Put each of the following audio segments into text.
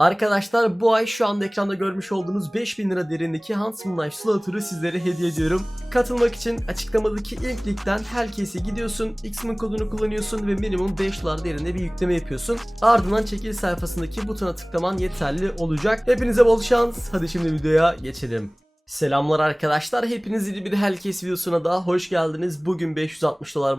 Arkadaşlar bu ay şu anda ekranda görmüş olduğunuz 5000 lira değerindeki Huntsman Knife Slaughter'ı sizlere hediye ediyorum. Katılmak için açıklamadaki ilk linkten herkese gidiyorsun, X'min kodunu kullanıyorsun ve minimum 5 dolar değerinde bir yükleme yapıyorsun. Ardından çekil sayfasındaki butona tıklaman yeterli olacak. Hepinize bol şans. Hadi şimdi videoya geçelim. Selamlar arkadaşlar. Hepiniz yeni bir Hellcase videosuna daha hoş geldiniz. Bugün 560 dolar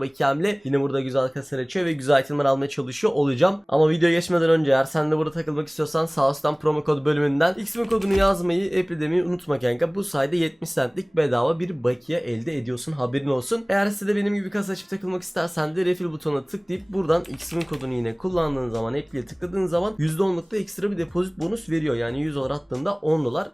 bakiyemle yine burada güzel kasar açıyor ve güzel itemler almaya çalışıyor olacağım. Ama videoya geçmeden önce eğer sen de burada takılmak istiyorsan sağ üstten promo kod bölümünden X'min kodunu yazmayı, epidemiyi unutma kanka. Bu sayede 70 centlik bedava bir bakiye elde ediyorsun. Haberin olsun. Eğer size de benim gibi kasa açıp takılmak istersen de refill butonuna tıklayıp buradan X'min kodunu yine kullandığın zaman, app'liye tıkladığın zaman %10'lukta ekstra bir depozit bonus veriyor. Yani 100 dolar attığında 10 dolar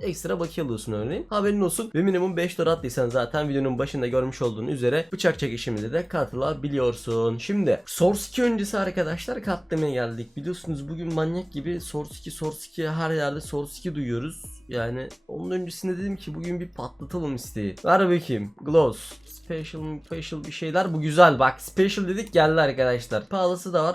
ekstra bakiye alıyorsun örneğin. Haberin olsun ve minimum 5 dolar attıysan zaten videonun başında görmüş olduğun üzere bıçak çekişimize de katılabiliyorsun. Şimdi Source 2 öncesi arkadaşlar katlamaya geldik. Biliyorsunuz bugün manyak gibi Source 2 Source 2 her yerde Source 2 duyuyoruz. Yani onun öncesinde dedim ki bugün bir patlatalım isteği. Ver bakayım. Gloss. Special, special bir şeyler. Bu güzel. Bak special dedik geldi arkadaşlar. Pahalısı da var.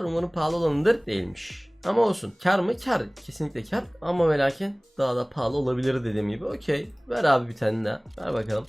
Umarım pahalı olanıdır. Değilmiş. Ama olsun. Kar mı? Kar. Kesinlikle kar. Ama ve lakin daha da pahalı olabilir dediğim gibi. Okey. Ver abi bir tane daha. Ver bakalım.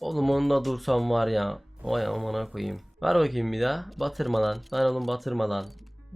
Oğlum onda dursam var ya. Vay amına koyayım. Ver bakayım bir daha. Batırma lan. Lan oğlum batırma lan.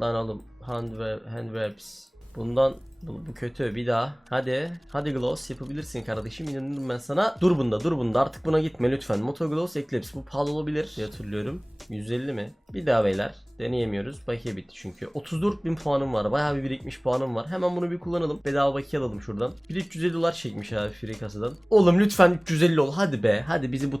Lan oğlum hand, hand wraps. Bundan bu, bu kötü bir daha. Hadi. Hadi Gloss yapabilirsin kardeşim. İnanırım ben sana. Dur bunda dur bunda. Artık buna gitme lütfen. Moto Gloss Eclipse. Bu pahalı olabilir diye hatırlıyorum. 150 mi? Bir daha beyler. Deneyemiyoruz. Bakiye bitti çünkü. 34 bin puanım var. Bayağı bir birikmiş puanım var. Hemen bunu bir kullanalım. Bedava bakiye alalım şuradan. Bir 350 dolar çekmiş abi free kasadan. Oğlum lütfen 350 ol. Hadi be. Hadi bizi bu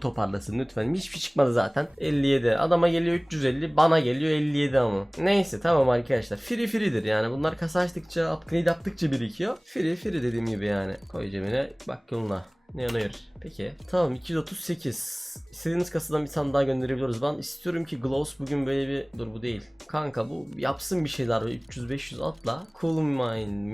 toparlasın lütfen. Hiçbir şey çıkmadı zaten. 57. Adama geliyor 350. Bana geliyor 57 ama. Neyse tamam arkadaşlar. Free free'dir yani. Bunlar kasa açtıkça, upgrade yaptıkça birikiyor. Free free dediğim gibi yani. Koy cebine. Bak yoluna. Ne yanıyor? Peki. Tamam 238. İstediğiniz kasadan bir tane daha gönderebiliyoruz. Ben istiyorum ki Glows bugün böyle bir... Dur bu değil. Kanka bu yapsın bir şeyler. Böyle 300-500 atla. Cool Mine,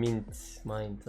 Mint, Mind,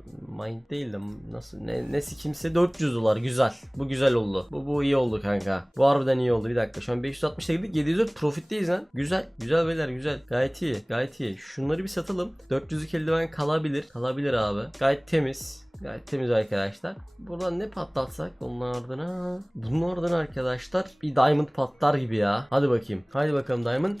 Mind değil de nasıl ne, nesi kimse 400 dolar güzel. Bu güzel oldu. Bu bu iyi oldu kanka. Bu harbiden iyi oldu. Bir dakika şu an 560'a girdik. 704 profitteyiz lan. Güzel. Güzel beyler güzel. Gayet iyi. Gayet iyi. Şunları bir satalım. 400'lük eldiven kalabilir. Kalabilir abi. Gayet temiz. Gayet temiz arkadaşlar. Buradan ne patlatsak onun ardına? Bunun ardına arkadaşlar bir diamond patlar gibi ya. Hadi bakayım. Hadi bakalım diamond.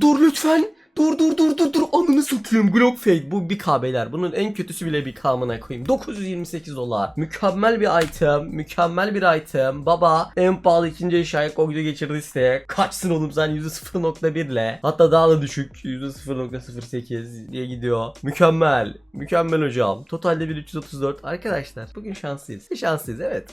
Dur lütfen. Dur dur dur dur dur anını satayım Glock Fade. Bu bir beyler. Bunun en kötüsü bile bir kamına koyayım. 928 dolar. Mükemmel bir item mükemmel bir item. Baba en pahalı ikinci eşyayı koydu geçirdi siteye kaçsın oğlum sen %0.1 ile hatta daha da düşük. %0.08 diye gidiyor. Mükemmel. Mükemmel hocam. Totalde 1334 arkadaşlar bugün şanslıyız. Şanslıyız evet.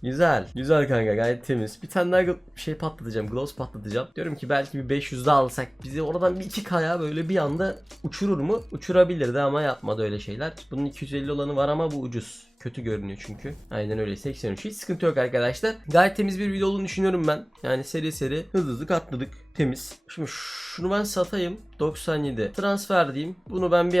Güzel. Güzel kanka gayet temiz. Bir tane daha şey patlatacağım gloss patlatacağım. Diyorum ki belki bir 500 daha alsak bizi. Oradan bir iki kaya böyle bir anda uçurur mu? Uçurabilirdi ama yapmadı öyle şeyler. Bunun 250 olanı var ama bu ucuz. Kötü görünüyor çünkü. Aynen öyle 83. Hiç sıkıntı yok arkadaşlar. Gayet temiz bir video olduğunu düşünüyorum ben. Yani seri seri hızlı hızlı katladık. Temiz. Şimdi şunu ben satayım. 97. Transfer diyeyim. Bunu ben bir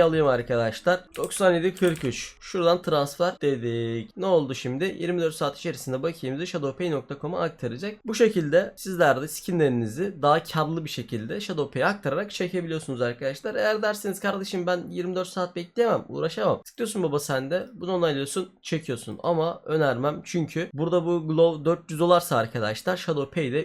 alayım arkadaşlar. 97 43. Şuradan transfer dedik. Ne oldu şimdi? 24 saat içerisinde bakiyemizi shadowpay.com'a aktaracak. Bu şekilde sizler de skinlerinizi daha karlı bir şekilde Shadowpay'e aktararak çekebiliyorsunuz arkadaşlar. Eğer derseniz kardeşim ben 24 saat bekleyemem, uğraşamam. Tıklıyorsun baba sen de. Bunu onaylıyorsun, çekiyorsun. Ama önermem çünkü burada bu Glow 400 dolarsa arkadaşlar Shadowpay'de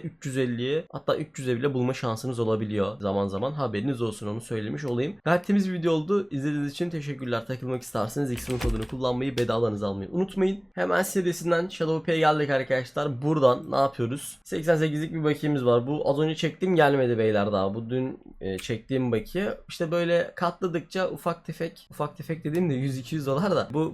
350'ye hatta 300'e bile bulma şansınız olabiliyor zaman zaman. Haberiniz olsun onu söylemiş olayım. Gayet temiz bir video oldu. İzlediğiniz için teşekkürler. Takılmak isterseniz X'in kodunu kullanmayı bedavalarınızı almayı unutmayın. Hemen serisinden Shadowpay'e geldik arkadaşlar. Buradan ne yapıyoruz? 88'lik bir bakiyemiz var. Bu az önce çektiğim gelmedi beyler daha. Bu dün e, çektiğim bakiye. İşte böyle katladıkça ufak tefek ufak tefek dediğim de 100-200 dolar da bu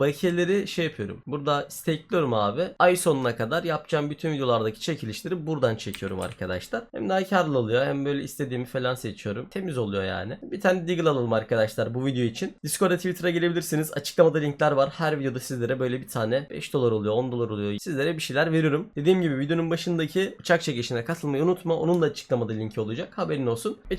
bakiyeleri şey yapıyorum. Burada stakeliyorum abi. Ay sonuna kadar yapacağım bütün videolardaki çekilişleri buradan çekiyorum arkadaşlar. Hem daha karlı oluyor hem böyle istediğimi falan seçiyorum. Temiz oluyor yani. Bir tane Deagle alalım arkadaşlar bu video için. Discord'a Twitter'a gelebilirsiniz. Açıklamada linkler var. Her videoda sizlere böyle bir tane 5 dolar oluyor 10 dolar oluyor. Sizlere bir şeyler veriyorum. Dediğim gibi videonun başındaki bıçak çekişine katılmayı unutma. Onun da açıklamada linki olacak. Haberin olsun. Ve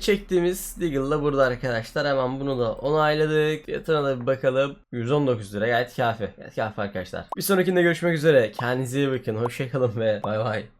çektiğimiz Deagle da burada arkadaşlar. Hemen bunu da onayladık. Fiyatına da bir bakalım. 119 lira gayet kafi. Gayet kafi arkadaşlar. Bir sonrakinde görüşmek üzere. Kendinize iyi bakın. Hoşçakalın ve bay bay.